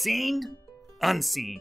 Seen, unseen.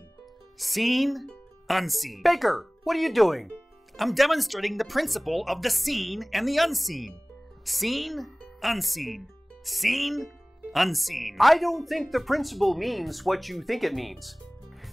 Seen, unseen. Baker, what are you doing? I'm demonstrating the principle of the seen and the unseen. Seen, unseen. Seen, unseen. I don't think the principle means what you think it means.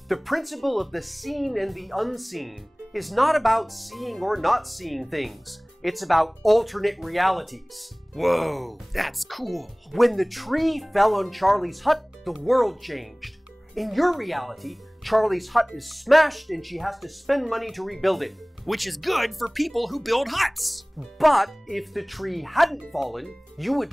The principle of the seen and the unseen is not about seeing or not seeing things. It's about alternate realities. Whoa, that's cool. When the tree fell on Charlie's hut, the world changed. In your reality, Charlie's hut is smashed and she has to spend money to rebuild it. Which is good for people who build huts. But if the tree hadn't fallen, you would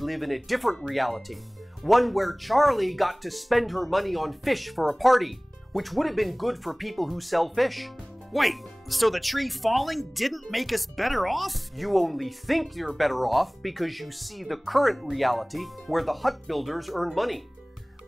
live in a different reality. One where Charlie got to spend her money on fish for a party, which would have been good for people who sell fish. Wait, so the tree falling didn't make us better off? You only think you're better off because you see the current reality where the hut builders earn money.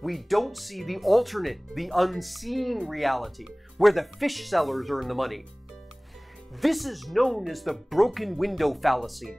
We don't see the alternate, the unseen reality where the fish sellers earn the money. This is known as the broken window fallacy.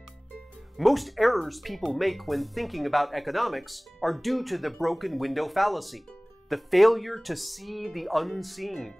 Most errors people make when thinking about economics are due to the broken window fallacy, the failure to see the unseen.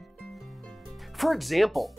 For example,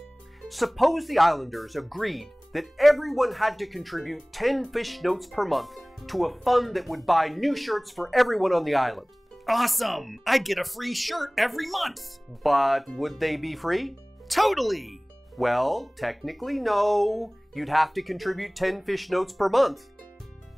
suppose the Islanders agreed that everyone had to contribute 10 fish notes per month to a fund that would buy new shirts for everyone on the island. Awesome! I'd get a free shirt every month. But would they be free? Totally! Well, technically, no. You'd have to contribute 10 fish notes per month.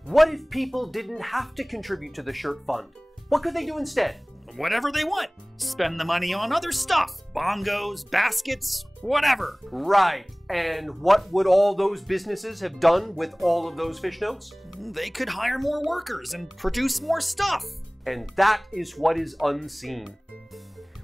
What if people didn't have to contribute to the shirt fund? What could they do instead? Whatever they want. Spend the money on other stuff bongos, baskets, whatever. Right. And what would all those businesses have done with all of those fish notes? They could hire more workers and produce more stuff. And that is what is unseen.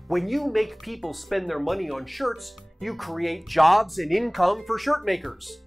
When you make people spend their money on shirts, you create jobs and income for shirt makers.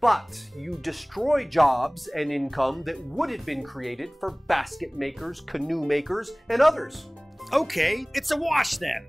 But you destroy jobs and income that would have been created for basket makers, canoe makers, and others. Okay, it's a wash then.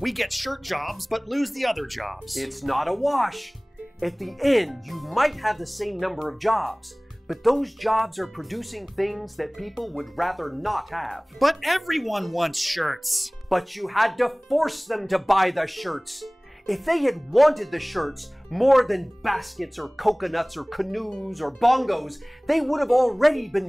We get shirt jobs but lose the other jobs. It's not a wash. At the end, you might have the same number of jobs, but those jobs are producing things that people would rather not have. But everyone wants shirts. But you had to force them to buy the shirts. If they had wanted the shirts more than baskets or coconuts or canoes or bongos, they would have already been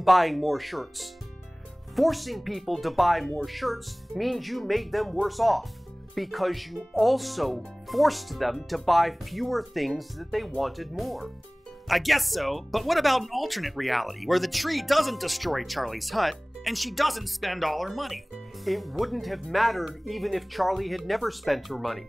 buying more shirts. Forcing people to buy more shirts means you made them worse off because you also forced them to buy fewer things that they wanted more. I guess so, but what about an alternate reality where the tree doesn't destroy Charlie's hut and she doesn't spend all her money? It wouldn't have mattered even if Charlie had never spent her money.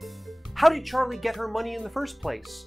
How did Charlie get her money in the first place?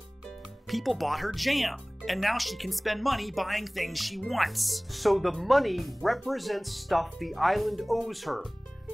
People bought her jam, and now she can spend money buying things she wants. So the money represents stuff the island owes her.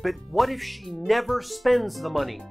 But what if she never spends the money?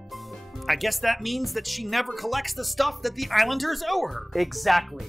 I guess that means that she never collects the stuff that the islanders owe her. Exactly.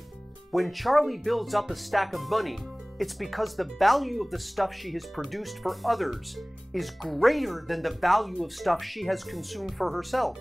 When Charlie builds up a stack of money, it's because the value of the stuff she has produced for others is greater than the value of stuff she has consumed for herself.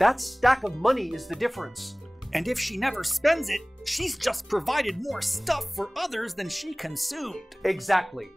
That stack of money is the difference. And if she never spends it, she's just provided more stuff for others than she consumed. Exactly.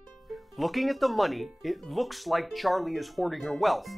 Looking at the money, it looks like Charlie is hoarding her wealth.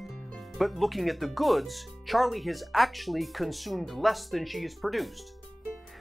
But looking at the goods, Charlie has actually consumed less than she has produced.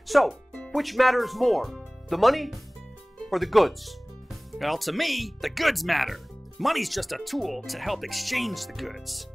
So, which matters more, the money or the goods? Well, to me, the goods matter. Money's just a tool to help exchange the goods.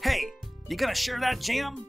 Hey, you gonna share that jam?